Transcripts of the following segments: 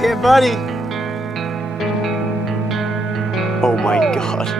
Here, buddy. Oh my god.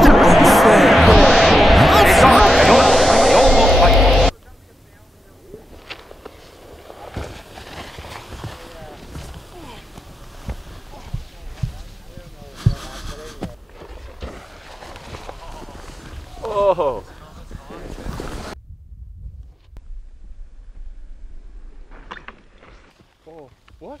Oh, what?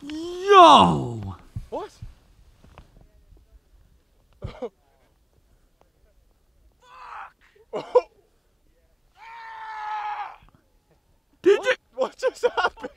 Yo! What? Oh, Did you? what just happened?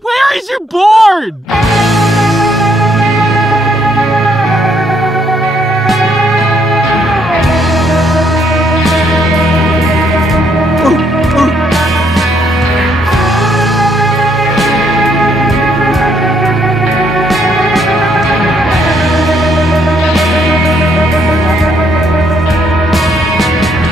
Where is your board?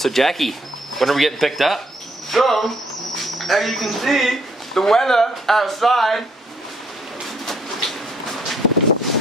So Jackie, when are we getting picked up? So, as you can see, the weather outside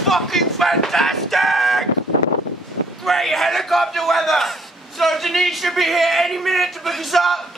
fucking fantastic! Great helicopter weather! So Denise should be here any minute to pick us up,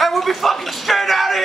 and we'll be fucking straight out of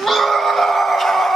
here!